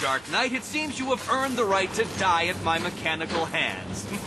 Dark Knight, it seems you have earned the right to die at my mechanical hands.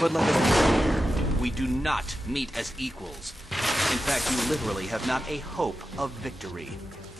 but let us be clear. We do not meet as equals. In fact, you literally have not a hope of victory.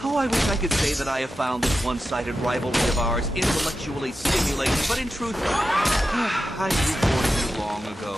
Oh, I wish I could say that I have found this one-sided rivalry of ours intellectually stimulating, but in truth, I of you long ago.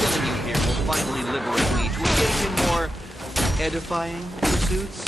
Killing you here will finally liberate me to engage in more edifying pursuits.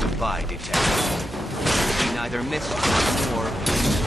Goodbye, detective. Neither missed nor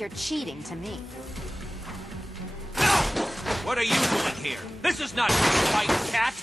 you're cheating to me. No! What are you doing here? This is not fight, cat!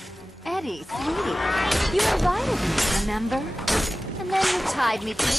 Eddie, sweetie, you invited me, remember? And then you tied me to chair.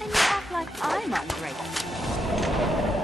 And you act like I'm ungrateful.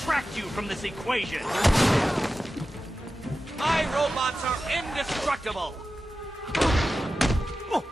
Subtract you from this equation! My robots are indestructible! No,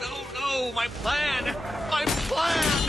no, no! My plan! My plan!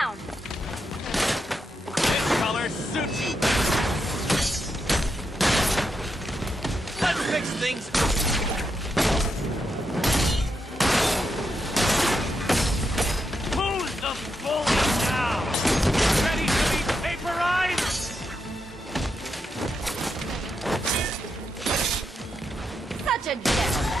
Such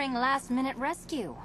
daring last-minute rescue.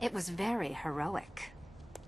It was very heroic.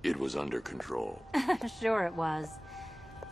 It was under control. sure it was.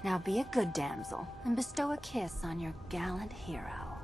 Now be a good damsel and bestow a kiss on your gallant hero.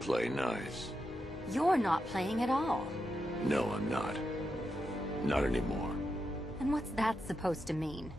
Play nice. You're not playing at all. No, I'm not. Not anymore. And what's that supposed to mean?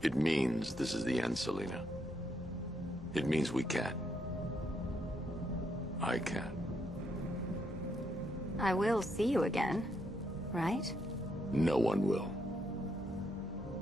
It means this is the end, Selina. It means we can't. I can't. I will see you again, right? No one will.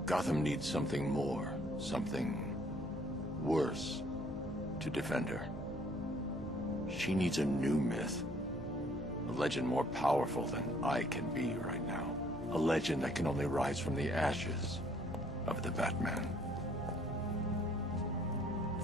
Gotham needs something more, something worse to defend her. She needs a new myth. A legend more powerful than I can be right now. A legend that can only rise from the ashes of the Batman.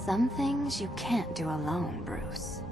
Some things you can't do alone, Bruce.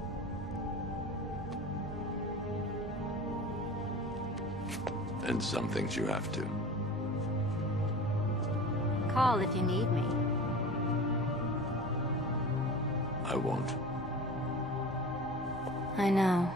And some things you have to. Call if you need me. I won't. I know.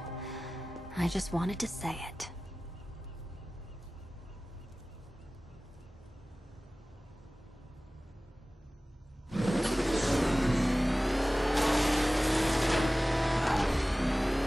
I just wanted to say it.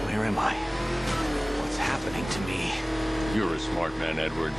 Where am I? What's happening to me? Man, Edward.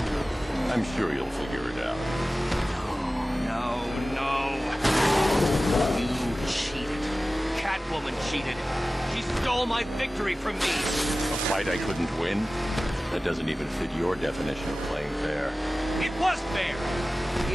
I'm sure you'll figure it out. No, no, no. You cheated. Catwoman cheated. She stole my victory from me. A fight I couldn't win? That doesn't even fit your definition of playing fair. It was fair.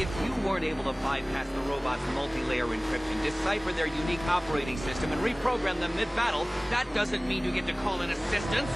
If you weren't able to bypass the robot's multi-layer encryption, decipher their unique operating system, and reprogram them mid-battle, that doesn't mean you get to call in assistance.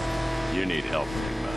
You need help, Enigma.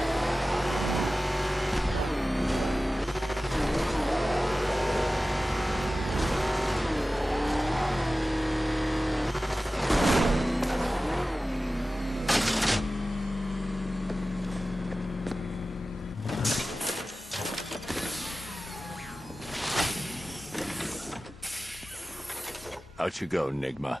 Out you go, Enigma.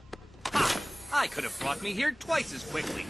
Ha! I could have brought me here twice as quickly.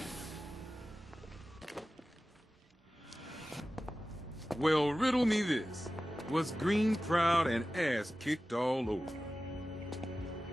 Well, riddle me this. Was Green proud and ass kicked all over?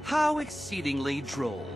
How exceedingly droll.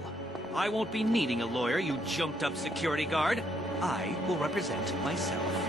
I won't be needing a lawyer, you jumped-up security guard. I will represent myself.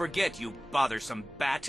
Forget, you bothersome bat.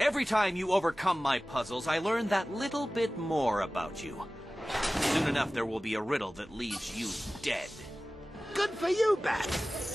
Every time you overcome my puzzles, I learn that little bit more about you. Soon enough, there will be a riddle that leaves you dead. Good for you, Bat.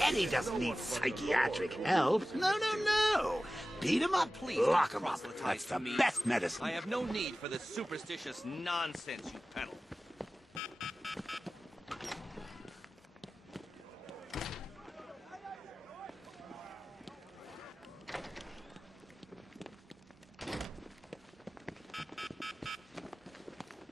Eddie doesn't need psychiatric help. No, no, no. Beat him up, Please Lock him up. That's the me. best medicine. I have no need for the superstitious nonsense you peddle.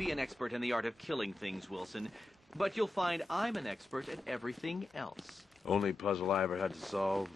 Be an expert in the art of killing things, Wilson, but you'll find I'm an expert at everything else. Only puzzle I ever had to solve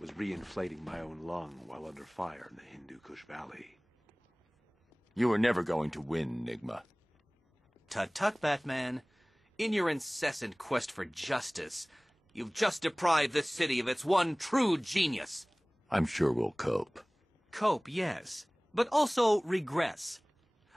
was reinflating my own lung while under fire in the Hindu Kush Valley. You were never going to win, Nygma. Tut tut, Batman. In your incessant quest for justice, you've just deprived this city of its one true genius. I'm sure we'll cope. Cope, yes, but also regress.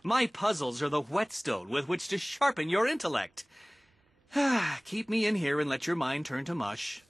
My puzzles are the whetstone with which to sharpen your intellect. Keep me in here and let your mind turn to mush.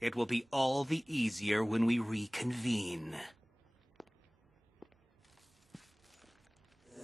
It will be all the easier when we reconvene.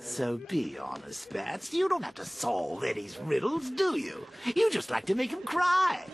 So be honest, Bats. You don't have to solve Eddie's riddles, do you? You just like to make him cry.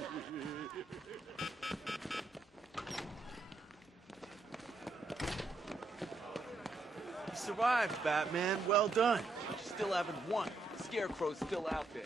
Survived, Batman. Well done. You still haven't won. Scarecrow's still out there.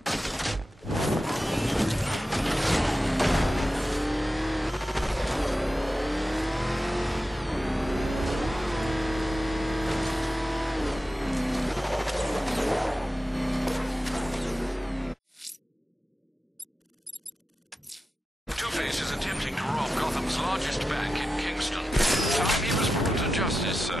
world's largest bank in Kingston. Time he was brought to justice, sir.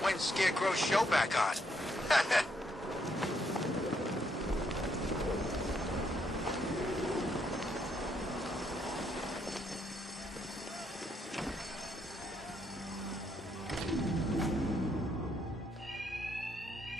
When's Show back on?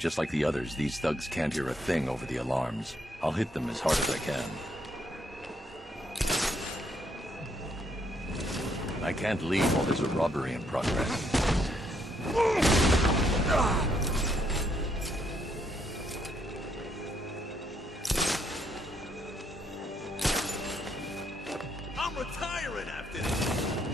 Just like the others, these thugs can't hear a thing over the alarms. I'll hit them as hard as I can. I can't leave while there's a robbery in progress.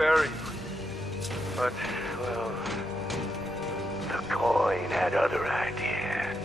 Spare you. But, well, the coin had other ideas.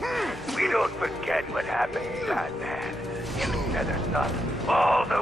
Hmm. We don't forget what happened, Batman. You never up all those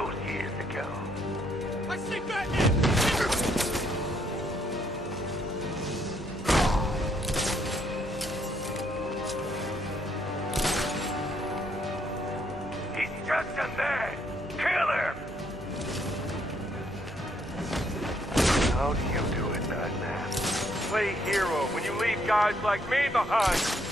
guys like me behind.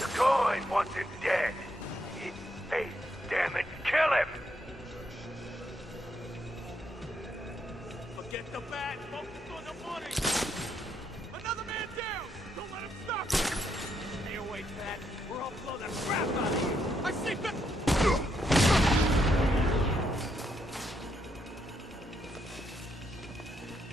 The coin wants him dead.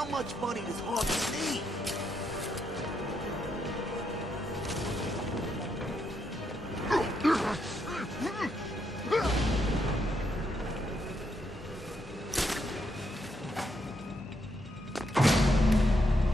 How much money does Harvey need?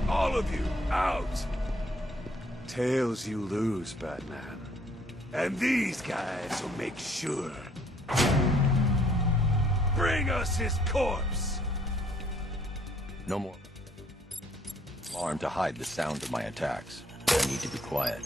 All of you, out! Tails you lose, Batman. And these guys will make sure. Bring us his corpse! No more. Alarm to hide the sound of my attacks. I need to be quiet.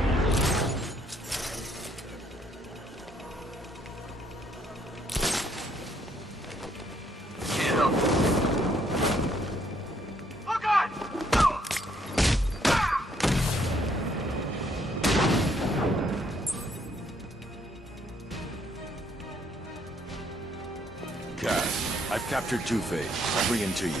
Captured Two-Face. I'll bring him to you.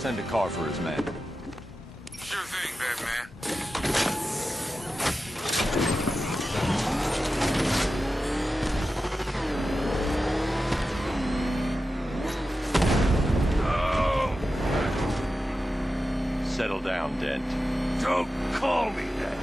Send a car for his men. Sure thing, Batman. Oh. Settle down, Dent. Don't call me that.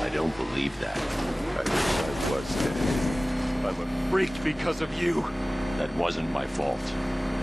I don't believe that. I wish I was dead. I'm a freak because of you. That wasn't my fault.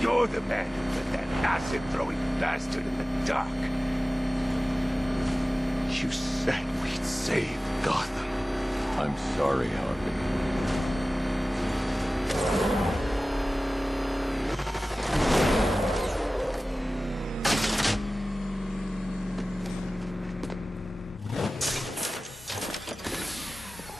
You're the man who let that acid-throwing bastard in the dock. You said we'd save Gotham. I'm sorry, Harvey.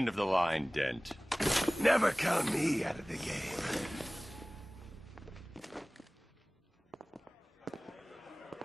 End of the line, Dent. Never count me out of the game.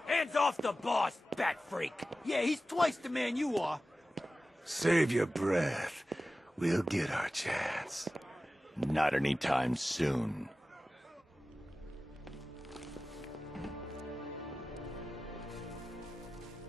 Hands off the boss, bat freak. Yeah, he's twice the man you are. Save your breath. We'll get our chance. Not anytime soon.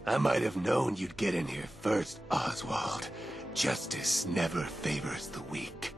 I might have known you'd get in here first, Oswald. Justice never favors the weak.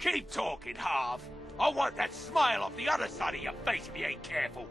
Keep talking, Harv. I want that smile off the other side of your face if you ain't careful.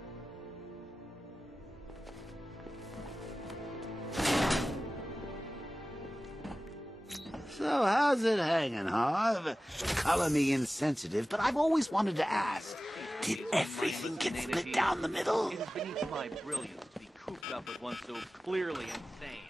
So how's it hanging, Harv? Color me insensitive, but I've always wanted to ask. Did everything get split down the middle? It is beneath my brilliance to be cooped up with one so clearly insane.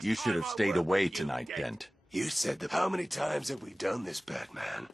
You should have stayed away tonight, Dent. Dent. You said that. How many times have we done this, Batman?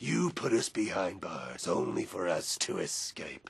You put us behind bars only for us to escape.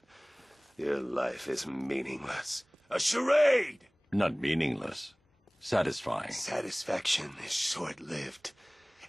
Your life is meaningless. A charade! Not meaningless. Satisfying. Satisfaction is short lived.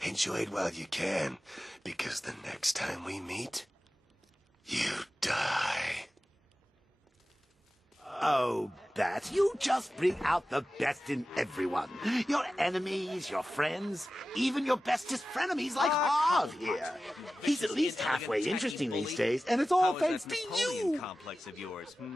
Enjoy it while you can, because the next time we meet, you die. Oh, Bat, you just bring out the best in everyone. Your enemies, your friends, even your bestest frenemies like Harv here. He's at least halfway interesting these days, and it's all How is thanks that to Napoleon you. complex of yours? Hmm?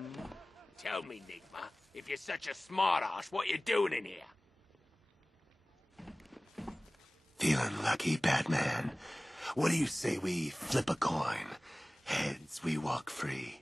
Tell me, Nygma, if you're such a smartass, what you doing in here? Feeling lucky, Batman? What do you say we flip a coin? Heads, we walk free.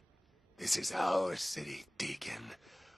This is our city, Deacon.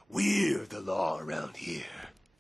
We're the law around here.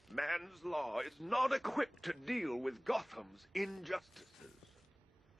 Man's law is not equipped to deal with Gotham's injustices.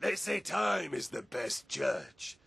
They say time is the best judge.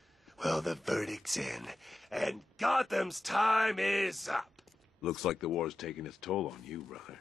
Well, the verdict's in, and Gotham's time is up. Looks like the war's taking its toll on you, brother.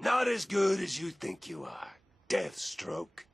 Not as good as you think you are. Deathstroke.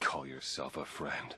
Call yourself a friend.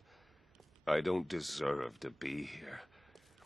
I don't deserve to be here.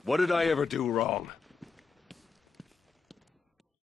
What did I ever do wrong?